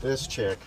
this chick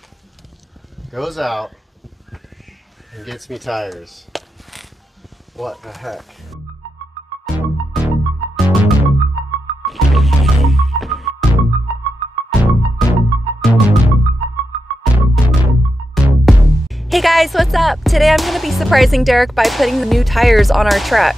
goes out and gets me tires. What the heck? Hey guys, what's up? Today I'm going to be surprising Derek by putting the new tires on our truck.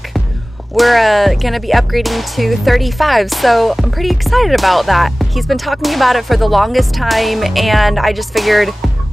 We're uh, to be upgrading to 35, so I'm pretty excited about that. He's been talking about it for the longest time, and I just figured,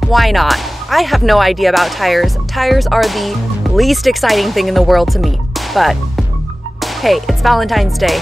why not? I have no idea about tires. Tires are the least exciting thing in the world to me, but hey, it's Valentine's Day.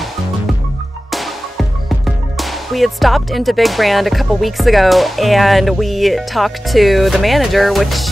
We had stopped into Big Brand a couple weeks ago and we talked to the manager, which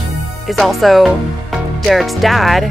is also Derek's dad.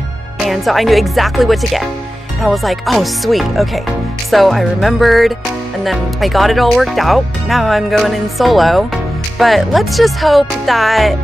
And so I knew exactly what to get. And I was like, oh, sweet, okay. So I remembered and then I got it all worked out. Now I'm going in solo. But let's just hope that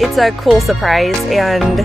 it's a cool surprise and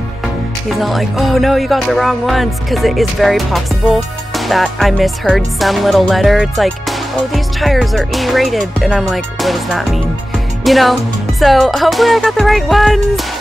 he's not like, oh no, you got the wrong ones. Because it is very possible that I misheard some little letter. It's like, oh, these tires are E rated. And I'm like, what does that mean? You know? So hopefully I got the right ones.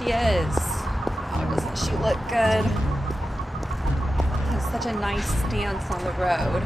She is. Oh, doesn't she look good? Has such a nice stance on the road.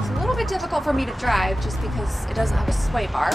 It's a little bit difficult for me to drive just because it doesn't have a sway bar,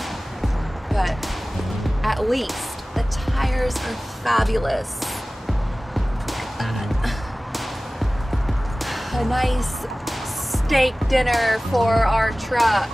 but at least the tires are fabulous. A nice steak dinner for our truck.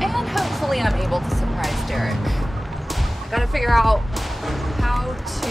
And hopefully I'm able to gotta figure out how to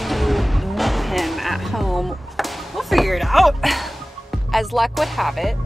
meet him at home. We'll figure it out. As luck would have it,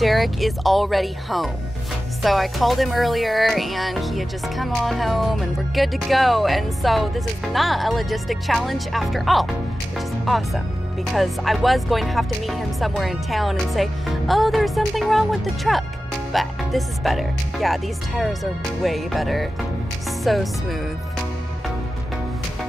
Derek is already home. So I called him earlier and he had just come on home and we're good to go. And so this is not a logistic challenge after all, which is awesome because I was going to have to meet him somewhere in town and say, oh, there's something wrong with the truck. But this is better. Yeah, these tires are way better. So smooth.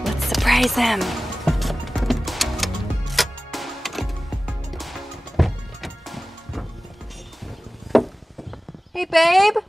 Let's surprise him. Hey, babe.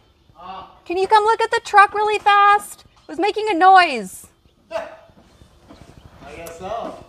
Can you come look at the truck really fast? It was making a noise. I guess so.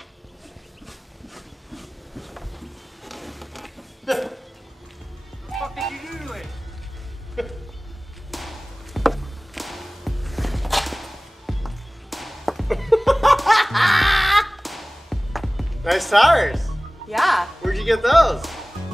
Nice tires. Yeah, Where'd you get those?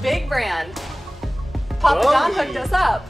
big brand. Papa Oh, John hooked us up.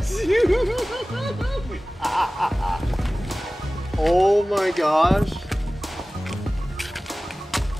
oh my gosh.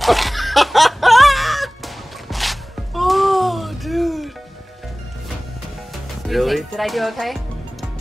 oh, dude. What do you Really? Did I do okay?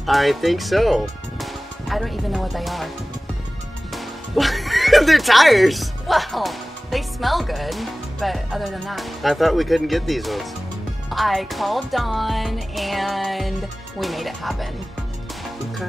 I think so. I don't even know what they are. They're tires. Well, smell good, but other than that, I thought we couldn't get these ones. I called Dawn and we made it happen. Okay.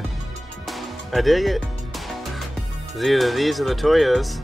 I dig it. It's either these or the Toyos.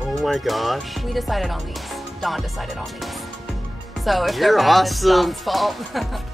Oh my gosh. We decided on these. Dawn decided on these. So if You're they're bad, it's awesome. Dawn's fault.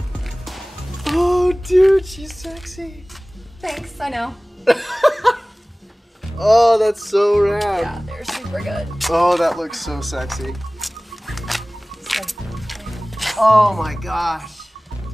Oh, dude, she's sexy. Thanks, I know. Oh, that's so rad. Yeah, they're super good. Oh, that looks so sexy. Oh my gosh. yeah,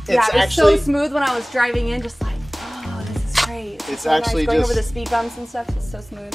It's it was actually so smooth when I was driving in, just like, oh, this is great. It's So actually nice. going just over the speed bumps and stuff. It's so smooth.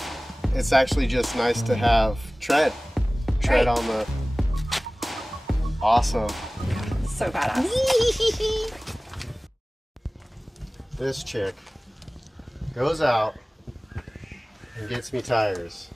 it's actually just nice to have tread. Tread Right. on the awesome. So badass. This chick goes out and gets me tires.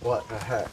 What the heck?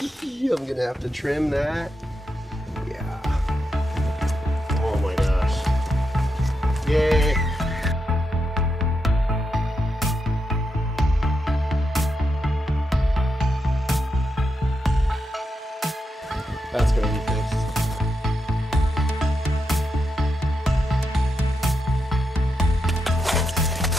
I'm gonna have to trim that. Yeah. Oh my gosh. Yay.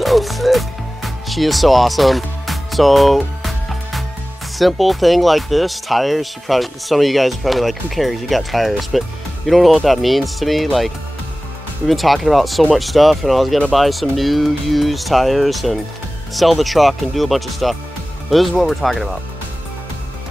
So sick. She is so awesome. So simple thing like this, tires. You probably some of you guys are probably like, who cares? You got tires, but you don't know what that means to me. Like we've been talking about so much stuff, and I was gonna buy some new used tires and sell the truck and do a bunch of stuff. But this is what we're talking about.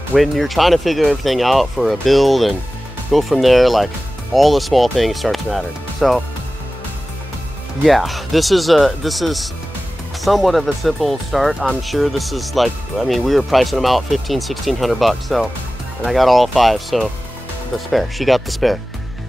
When you're trying to figure everything out for a build and go from there, like all the small things start to matter. So yeah, this is a this is somewhat of a simple start. I'm sure this is like I mean we were pricing them out 15 1600 bucks. So and I got all five. So the spare. She got the spare.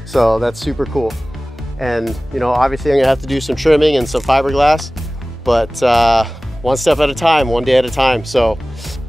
So that's super cool. And you know obviously I'm gonna have to do some trimming and some fiberglass, but uh, one step at a time, one day at a time. So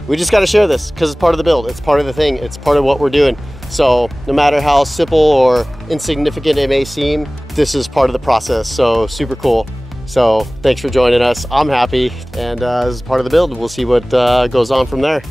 we just got to share this because it's part of the build. It's part of the thing. It's part of what we're doing. So no matter how simple or insignificant it may seem, this is part of the process. So super cool. So thanks for joining us. I'm happy, and uh, this is part of the build. We'll see what uh, goes on from there.